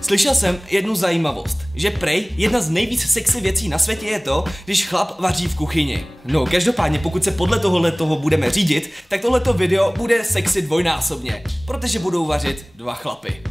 Slyšel jsem jednu zajímavost, že prej jedna z nejvíc sexy věcí na světě je to, když chlap vaří v kuchyni. No, každopádně, pokud se podle tohohle toho budeme řídit, tak tohleto video bude sexy dvojnásobně, protože budou vařit dva chlapy.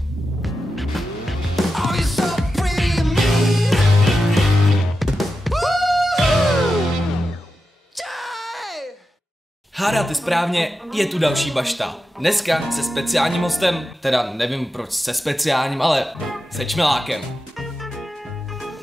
Hádáte správně, je tu další bašta. Dneska se speciálním hostem, teda nevím proč se speciálním, ale se čmelákem.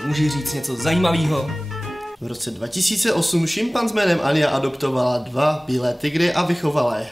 Může říct něco zajímavého? V roce 2008 šimpan s jménem Ania adoptovala dva bílé tygry a vychovala je.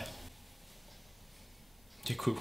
Děkuju.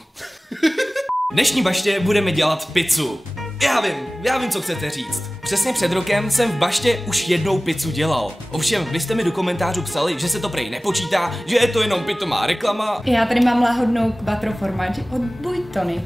V dnešní baště budeme dělat pizzu. Já vím, já vím, co chcete říct. Přesně před rokem jsem v baště už jednou pizzu dělal. Ovšem, vy jste mi do komentářů psali, že se to prej nepočítá, že je to jenom pitomá reklama Já tady mám láhodnou formáči od Bujtony.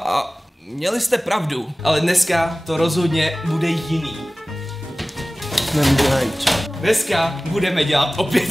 a měli jste pravdu. Ale dneska to rozhodně bude jiný. Dneska budeme dělat opět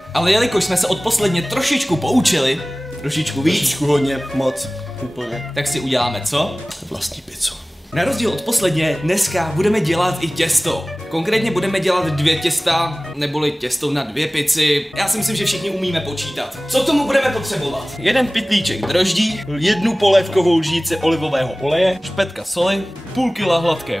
Ale jelikož jsme se od posledně trošičku poučili, trošičku víc, Trošičku hodně, moc, úplně. tak si uděláme co? Vlastní pizzu. Na rozdíl od posledně, dneska budeme dělat i těsto. Konkrétně budeme dělat dvě těsta, neboli těsto na dvě pici. Já si myslím, že všichni umíme počítat. Co k tomu budeme potřebovat? Jeden pytlíček droždí, jednu polévkovou lžíci olivového oleje, špetka soli, půl kila hladké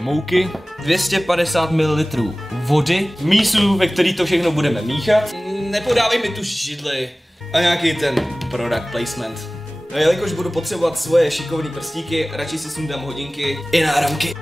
mouky, 250 ml vody, mísu, ve který to všechno budeme míchat. Nepodávej mi tu židli a nějaký ten product placement. No jelikož budu potřebovat svoje šikovné prstíky, radši si sundám hodinky i náramky.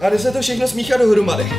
A jde se to všechno smíchat dohromady.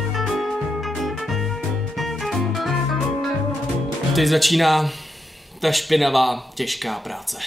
Teď začíná ta špinavá, těžká práce.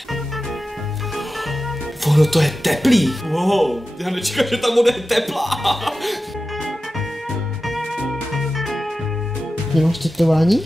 Ono to je teplý. Wow, já nečekám, že tam bude teplá. Máš tetování?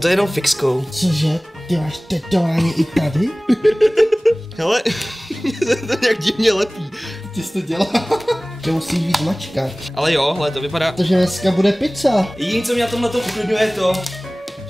To je jenom fixkou. Cože? Ty máš tetování i tady? Hele, se to nějak divně lepí. Ty jsi to dělá? to musí být mačka. Ale jo, hele, to vypadá... Protože dneska bude pizza. Jediné, co mě na tomhle to uklidňuje, je to,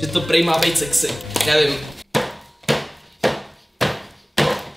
že to prej má být sexy. Nevím.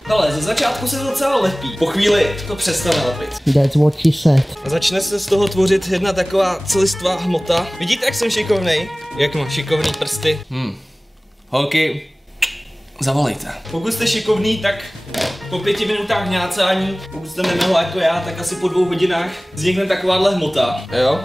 Ale ze začátku se to docela lepí. Po chvíli to přestane lepit. That's what she said. A začne se z toho tvořit jedna taková celistvá hmota. Vidíte, jak jsem šikovnej? Jak mám šikovný prsty? Hm. Holky, zavolejte. Pokud jste šikovný, tak po pěti minutách hňácání, pokud jste nemohla jako já, tak asi po dvou hodinách vznikne takováhle hmota. Jo?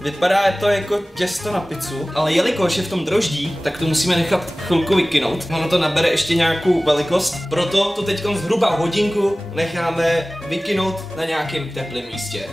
Vypadá to jako těsto na pizzu, ale jelikož je v tom droždí, tak to musíme nechat chvilku vykynout. Ono to nabere ještě nějakou velikost, proto to teď zhruba hodinku necháme vykynout na nějakém teplém místě.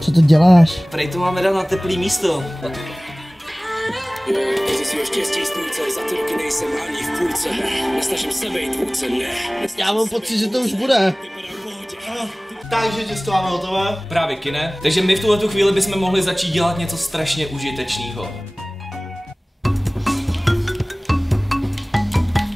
Co to děláš? Prej to máme dát na teplý místo. Štěstí strůjce, za ty roky nejsem ani v půlce. Nesnažím se být tvůrce, ne. Já mám pocit, že to už bude. Takže těsto máme hotové. Právě kine. Takže my v tuhle tu chvíli bychom mohli začít dělat něco strašně užitečného.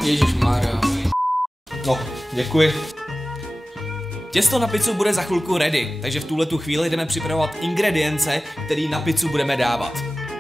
Ježíš Mária. No, děkuji. Těsto na pizzu bude za chvilku ready, takže v tuhle tu chvíli jdeme připravovat ingredience, které na pizzu budeme dávat.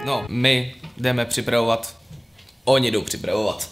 No, my jdeme připravovat, oni jdou připravovat.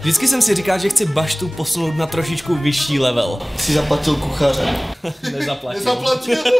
Vždycky jsem si říkal, že chci baštu posunout na trošičku vyšší level. Jsi zaplatil kuchaře. Nezaplatil. Zaplatil.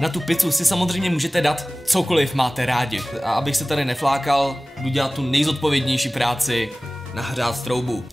Na tu pizzu si samozřejmě můžete dát cokoliv máte rádi. A abych se tady neflákal, budu dělat tu nejzodpovědnější práci, nahrát troubu.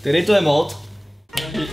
Který to je mod?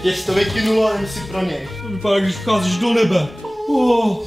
Těsto vykynulo a jen si pro něj. Vypadá, když vcházíš do nebe. Oh.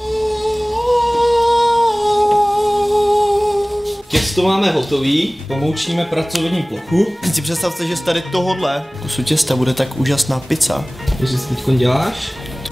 Těsto máme hotový, pomoučníme pracovní plochu. Si představte, že z tady tohohle kusu těsta bude tak úžasná pizza. Takže si teď děláš?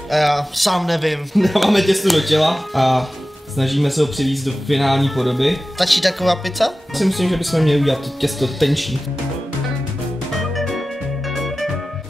A já sám nevím. Dáváme těsto do těla a snažíme se ho přivést do finální podoby. Stačí taková pizza? Já si myslím, že bychom měli udělat to těsto tenčí.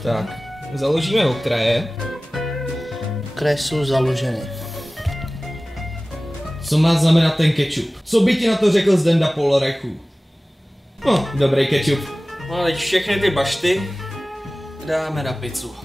Tak, založíme okraje. Okraje jsou založeny. Co má znamenat ten ketchup? Co by ti na to řekl Zdenda Polorechu? No, dobrý ketchup. No, teď všechny ty bašty dáme na pizzu.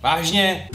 Vážně?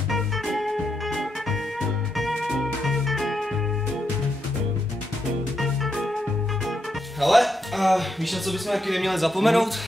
Hele, a víš na co bychom taky neměli zapomenout?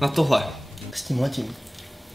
Na tohle. S tím letím.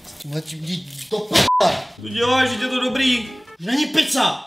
S tím letím jdi do p***a. To děláš, že je to dobrý. Není pizza!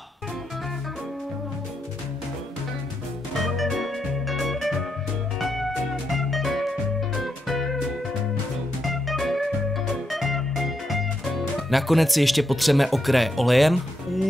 Nakonec si ještě potřeme okraje olejem.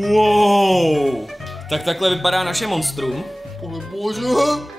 Wow! Tak takhle vypadá naše monstrum. Pane bože.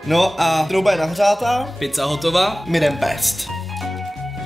No a Trouba je nahřátá. pizza hotová. My jdem pést.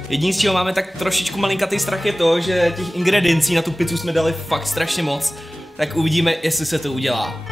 Jediný z čeho máme tak trošičku malinkatý strach je to, že těch ingrediencí na tu pizzu jsme dali fakt strašně moc. Tak uvidíme, jestli se to udělá.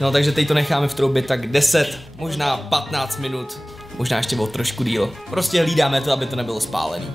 No takže teď to necháme v troubě tak 10, možná 15 minut, možná ještě o trošku díl. Prostě hlídáme to, aby to nebylo spálený.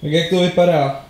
Tak jak to vypadá?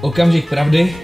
Okamžik pravdy.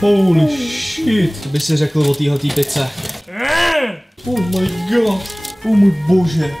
Holy shit, to by si řekl o téhle pice. Oh my god, oh můj bože.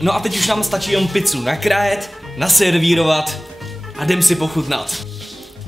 No a teď už nám stačí jen pizzu nakrájet, naservírovat a jdem si pochutnat.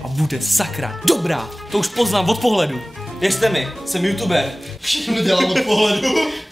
A bude sakra dobrá, to už poznám od pohledu. Věřte mi, jsem youtuber. Všechno dělám od pohledu.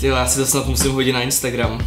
Ty jo, já si to snad musím hodit na Instagram.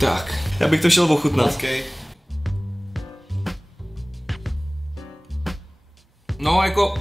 Tak, já bych to šel ochutnat. Okay. No, jako,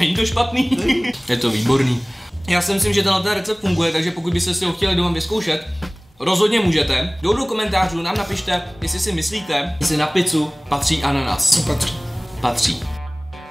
není to špatný. Je to výborný. Já si myslím, že tenhle ten recept funguje, takže pokud byste si ho chtěli doma vyzkoušet, rozhodně můžete. Dolů do komentářů nám napište, jestli si myslíte, jestli na pizzu patří ananas. Patří. Patří.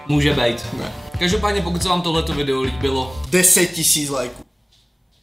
Může být. Ne. Každopádně, pokud se vám tohleto video líbilo, 10 tisíc lajků.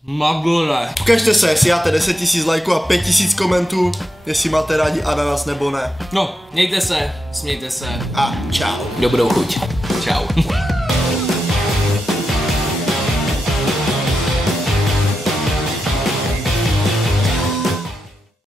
Magore. Ukažte se, jestli máte 10 tisíc lajků a 5 tisíc komentů, jestli máte rádi ananas nebo ne. No, mějte se, smějte se, A čau. dobrou chuť. Čau.